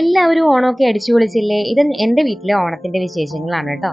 എല്ലാവരും ഓണമൊക്കെ അടിച്ചു പൊളിച്ചില്ലേ? ഇത് എന്റെ വീട്ടിലെ ഓണത്തിന്റെ വിശേഷങ്ങളാണ് കേട്ടോ.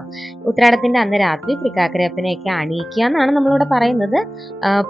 ഉത്രാടത്തിന്റെ അന്ന് രാത്രി തൃക്കാക്കരപ്പനെയൊക്കെ അണിയിക്കുക എന്നാണ് നമ്മളിവിടെ പറയുന്നത്.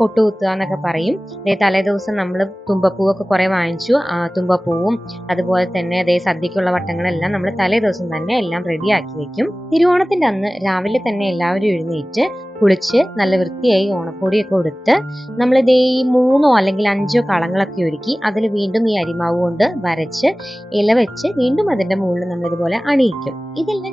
പൊട്ടുകുത്തുക എന്നൊക്കെ പറയും. അതേ തലേ ദിവസം നമ്മൾ തുമ്പപ്പൂവൊക്കെ കുറെ വാങ്ങിച്ചു. തുമ്പപ്പൂവും അതുപോലെ തന്നെ അതേ സദ്യക്കുള്ള വട്ടങ്ങളെല്ലാം നമ്മൾ തലേ ദിവസം തന്നെ എല്ലാം റെഡിയാക്കി വെക്കും. തിരുവോണത്തിന്റെ അന്ന് രാവിലെ തന്നെ എല്ലാവരും എഴുന്നേറ്റ് കുളിച്ച് നല്ല വൃത്തിയായി ഓണപ്പൊടിയൊക്കെ കൊടുത്ത് നമ്മളിതേ ഈ മൂന്നോ അല്ലെങ്കിൽ അഞ്ചോ കളങ്ങളൊക്കെ ഒരുക്കി അതിൽ വീണ്ടും ഈ അരിമാവ് കൊണ്ട് വരച്ച് ഇല വെച്ച് വീണ്ടും അതിന്റെ മുകളിൽ നമ്മൾ ഇതുപോലെ അണിയിക്കും. ഇതെല്ലാം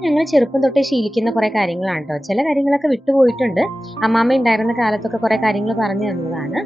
ഞങ്ങൾ ചെറുപ്പം തൊട്ടേ ശീലിക്കുന്ന കുറെ കാര്യങ്ങളാണ് കേട്ടോ ചില കാര്യങ്ങളൊക്കെ വിട്ടുപോയിട്ടുണ്ട്. അമ്മാമ്മ ഉണ്ടായിരുന്ന കാലത്തൊക്കെ കുറെ കാര്യങ്ങൾ പറഞ്ഞു തന്നതാണ്.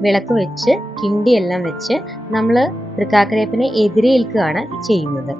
വിളക്ക് വെച്ച് കിണ്ടിയെല്ലാം വെച്ച് നമ്മൾ തൃക്കാക്കരയപ്പിനെ എതിരേൽക്കുകയാണ് ചെയ്യുന്നത്.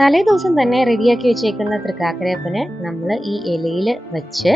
തലേ ദിവസം തന്നെ റെഡിയാക്കി വെച്ചേക്കുന്ന തൃക്കാക്കരയപ്പനെ നമ്മൾ ഈ ഇലയിൽ വെച്ച്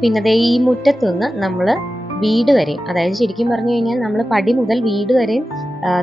പിന്നെ ദേ ഈ മുറ്റത്തുനിന്ന് നമ്മൾ വീട് വരെയും അതായത് ശരിക്കും പറഞ്ഞു കഴിഞ്ഞാൽ നമ്മൾ പടി മുതൽ വീട് വരെയും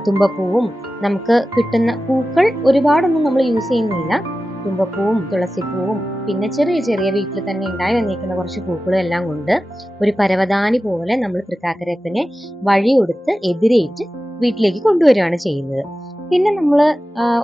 തുമ്പപ്പൂവും നമുക്ക് കിട്ടുന്ന പൂക്കൾ ഒരുപാടൊന്നും നമ്മൾ യൂസ് ചെയ്യുന്നില്ല. തുമ്പപ്പൂവും തുളസിപ്പൂവും പിന്നെ ചെറിയ ചെറിയ വീട്ടിൽ തന്നെ ഉണ്ടായി വന്നിരിക്കുന്ന കുറച്ച് പൂക്കളും എല്ലാം കൊണ്ട് ഒരു പരവതാനി പോലെ നമ്മൾ തൃക്കാക്കരപ്പനെ വഴി കൊടുത്ത് എതിരേറ്റ് വീട്ടിലേക്ക് കൊണ്ടുവരികയാണ് ചെയ്യുന്നത്. പിന്നെ നമ്മൾ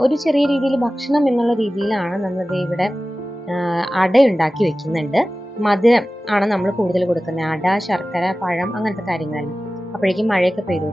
ഒരു ചെറിയ രീതിയിൽ ഭക്ഷണം എന്നുള്ള രീതിയിലാണ് നമ്മളിത് ഇവിടെ അടയുണ്ടാക്കി വെക്കുന്നുണ്ട്. മധുരം ആണ് നമ്മൾ കൂടുതൽ കൊടുക്കുന്നത്. അട ശർക്കര പഴം അങ്ങനത്തെ കാര്യങ്ങളെല്ലാം. അപ്പോഴേക്കും മഴയൊക്കെ പെയ്തു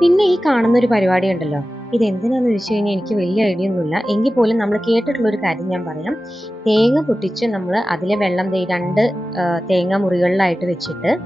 പിന്നെ ഈ കാണുന്ന ഒരു പരിപാടി ഉണ്ടല്ലോ. ഇത് എന്തിനാന്ന് ചോദിച്ചു കഴിഞ്ഞാൽ എനിക്ക് വലിയ ഐഡിയ ഒന്നുമില്ല. എങ്കിൽ പോലും നമ്മൾ കേട്ടിട്ടുള്ള ഒരു കാര്യം ഞാൻ പറയാം. തേങ്ങ പൊട്ടിച്ച് നമ്മൾ അതിലെ വെള്ളം രണ്ട് തേങ്ങ മുറികളിലായിട്ട് വെച്ചിട്ട്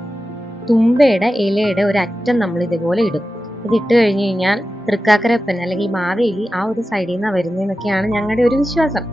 തുമ്പയുടെ ഇലയുടെ ഒരു അറ്റം നമ്മൾ ഇതുപോലെ ഇടും. ഇത് ഇട്ട് കഴിഞ്ഞ് കഴിഞ്ഞാൽ തൃക്കാക്കരപ്പൻ അല്ലെങ്കിൽ മാവേലി ആ ഒരു സൈഡിൽ നിന്നാണ് വരുന്നതെന്നൊക്കെയാണ് ഞങ്ങളുടെ ഒരു വിശ്വാസം.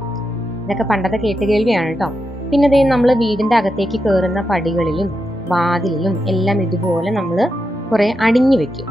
ഇതൊക്കെ പണ്ടത്തെ കേട്ടുകേൾവിയാണ് കേട്ടോ പിന്നെ ദേ നമ്മൾ വീടിന്റെ അകത്തേക്ക് കയറുന്ന പടികളിലും വാതിലിലും എല്ലാം ഇതുപോലെ നമ്മൾ കുറെ അടിഞ്ഞു വെക്കും.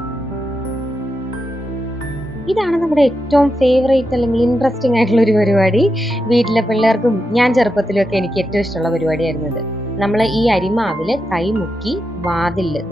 ഇതാണ് നമ്മുടെ ഏറ്റവും ഫേവറേറ്റ് അല്ലെങ്കിൽ ഇൻട്രസ്റ്റിംഗ് ആയിട്ടുള്ള ഒരു പരിപാടി. വീട്ടിലെ പിള്ളേർക്കും ഞാൻ ചെറുപ്പത്തിലും ഒക്കെ എനിക്ക് ഏറ്റവും ഇഷ്ടമുള്ള പരിപാടിയായിരുന്നത് നമ്മൾ ഈ അരിമാവിൽ കൈ മുക്കി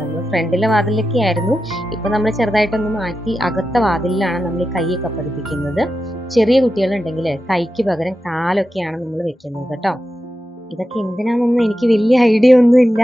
നമ്മൾ ഫ്രണ്ടിലെ വാതിലൊക്കെ ആയിരുന്നു. ഇപ്പൊ നമ്മൾ ചെറുതായിട്ടൊന്ന് മാറ്റി അകത്ത വാതിലിലാണ് നമ്മൾ ഈ കൈയൊക്കെ പതിപ്പിക്കുന്നത്. ചെറിയ കുട്ടികളുണ്ടെങ്കിൽ കൈക്ക് പകരം കാലൊക്കെയാണ് നമ്മൾ വെക്കുന്നത് കേട്ടോ. ഇതൊക്കെ എന്തിനാണെന്നൊന്നും എനിക്ക് വലിയ ഐഡിയ ഒന്നുമില്ല.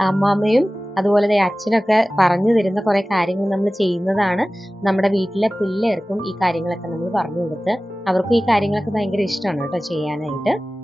അമ്മാമ്മയും അതുപോലെ അച്ഛനൊക്കെ പറഞ്ഞു തരുന്ന കുറെ കാര്യങ്ങൾ നമ്മൾ ചെയ്യുന്നതാണ്. നമ്മുടെ വീട്ടിലെ പിള്ളേർക്കും ഈ കാര്യങ്ങളൊക്കെ നമ്മൾ പറഞ്ഞു കൊടുത്ത് അവർക്കും ഈ കാര്യങ്ങളൊക്കെ ഭയങ്കര ഇഷ്ടമാണ് കേട്ടോ ചെയ്യാനായിട്ട്.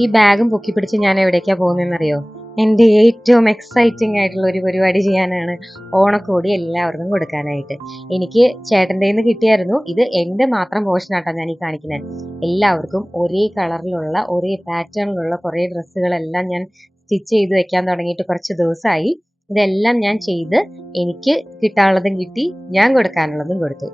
ഈ ബാഗും പൊക്കി പിടിച്ച് ഞാൻ എവിടേക്കാ പോകുന്നതെന്നറിയോ? എന്റെ ഏറ്റവും എക്സൈറ്റിംഗ് ആയിട്ടുള്ള ഒരു പരിപാടി ചെയ്യാനാണ് ഓണക്കോടി എല്ലാവർക്കും കൊടുക്കാനായിട്ട്. എനിക്ക് ചേട്ടന്റെ നിന്ന് കിട്ടിയായിരുന്നു. ഇത് എന്റെ മാത്രം പോർഷനാട്ടോ ഞാൻ ഈ കാണിക്കുന്നത് എല്ലാവർക്കും ഒരേ കളറിലുള്ള ഒരേ പാറ്റേണിലുള്ള കുറേ ഡ്രസ്സുകളെല്ലാം ഞാൻ സ്റ്റിച്ച് ചെയ്ത് വെക്കാൻ തുടങ്ങിയിട്ട് കുറച്ച് ദിവസമായി ഇതെല്ലാം ഞാൻ ചെയ്ത് എനിക്ക് കിട്ടാനുള്ളതും കിട്ടി ഞാൻ കൊടുക്കാനുള്ളതും കൊടുത്തു.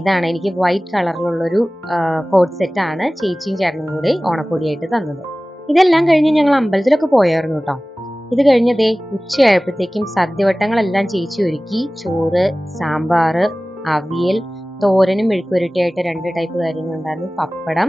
ഇതാണ് എനിക്ക് വൈറ്റ് കളറിലുള്ളൊരു കോട്ട് സെറ്റാണ് ചേച്ചിയും ചേട്ടനും കൂടി ഓണക്കോടിയായിട്ട് തന്നത്. ഇതെല്ലാം കഴിഞ്ഞ് ഞങ്ങൾ അമ്പലത്തിലൊക്കെ പോയായിരുന്നു കേട്ടോ. ഇത് കഴിഞ്ഞതേ ഉച്ചയായപ്പോഴത്തേക്കും സദ്യവട്ടങ്ങളെല്ലാം ചേച്ചി ഒരുക്കി. ചോറ് സാമ്പാർ അവിയൽ തോരനും മെഴുക്കുവരട്ടിയായിട്ട് രണ്ട് ടൈപ്പ് കാര്യങ്ങളുണ്ടായിരുന്നു പപ്പടം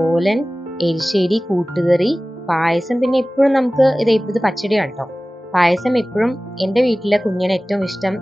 ഓലൻ എരിശ്ശേരി കൂട്ടുകറി പായസം. പിന്നെ എപ്പോഴും നമുക്ക് ഇത് ഇത് പച്ചടിയാണ് കേട്ടോ പായസം എപ്പോഴും എന്റെ വീട്ടിലെ കുഞ്ഞിന് ഏറ്റവും ഇഷ്ടം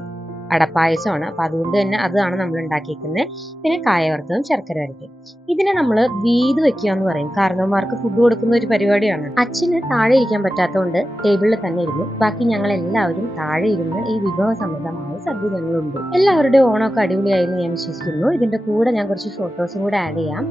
അടപ്പായസമാണ്. അപ്പൊ അതുകൊണ്ട് തന്നെ അതാണ് നമ്മൾ ഉണ്ടാക്കിയിരിക്കുന്നത് പിന്നെ കായവറുത്തതും ശർക്കര വരയ്ക്കും ഇതിനെ നമ്മൾ വീത് വെക്കുക എന്ന് പറയും. കാരണവന്മാർക്ക് ഫുഡ് കൊടുക്കുന്ന ഒരു പരിപാടിയാണ്. അച്ഛന് താഴെ ഇരിക്കാൻ പറ്റാത്തതുകൊണ്ട് ടേബിളിൽ തന്നെ ഇരുന്നു. ബാക്കി ഞങ്ങൾ എല്ലാവരും താഴെ ഇരുന്ന് ഈ വിഭവ സമൃദ്ധമായ സദ്യ ഞങ്ങളുണ്ട് എല്ലാവരുടെയും ഓണമൊക്കെ അടിപൊളിയായിരുന്നു ഞാൻ വിശ്വസിക്കുന്നു. ഇതിന്റെ കൂടെ ഞാൻ കുറച്ച് ഫോട്ടോസും കൂടെ ആഡ് ചെയ്യാം.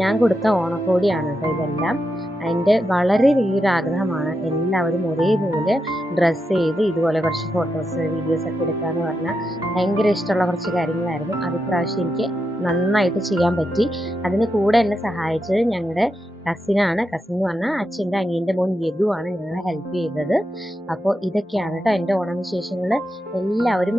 ഞാൻ കൊടുത്ത ഓണക്കോടിയാണ് കേട്ടോ ഇതെല്ലാം. അതിന്റെ വളരെ വലിയൊരു ആഗ്രഹമാണ് എല്ലാവരും ഒരേപോലെ ഡ്രസ്സ് ചെയ്ത് ഇതുപോലെ കുറച്ച് ഫോട്ടോസ് വീഡിയോസ് ഒക്കെ എടുക്കാന്ന് പറഞ്ഞാൽ ഭയങ്കര ഇഷ്ടമുള്ള കുറച്ച് കാര്യങ്ങളായിരുന്നു. അത് ഇപ്രാവശ്യം എനിക്ക് നന്നായിട്ട് ചെയ്യാൻ പറ്റി. അതിന് കൂടെ എന്നെ സഹായിച്ചത് ഞങ്ങളുടെ കസിനാണ്. കസിൻ എന്ന് പറഞ്ഞാൽ അച്ഛന്റെ അനിയന്റെ മോൻ യദു ആണ് ഞങ്ങളെ ഹെൽപ്പ് ചെയ്തത്. അപ്പോൾ ഇതൊക്കെയാണ് കേട്ടോ എന്റെ ഓണവിശേഷങ്ങൾ എല്ലാവരും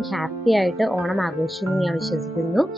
ഹാപ്പി ആയിട്ട് ഓണം ആഘോഷിച്ചു എന്ന് ഞാൻ വിശ്വസിക്കുന്നു.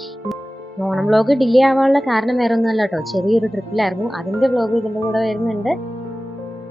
ഓണം വ്ലോഗ് ഡിലേ ആവാനുള്ള കാരണം വേറെ ഒന്നുമല്ല കേട്ടോ. ചെറിയൊരു ട്രിപ്പിലായിരുന്നു അതിന്റെ വ്ലോഗ് ഇതിന്റെ കൂടെ വരുന്നുണ്ട്.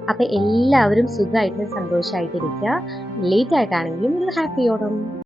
അപ്പം എല്ലാവരും സുഖമായിട്ട് സന്തോഷമായിട്ടിരിക്കുക. ലേറ്റ് ആയിട്ടാണെങ്കിലും ഒരു ഹാപ്പി ഓണം.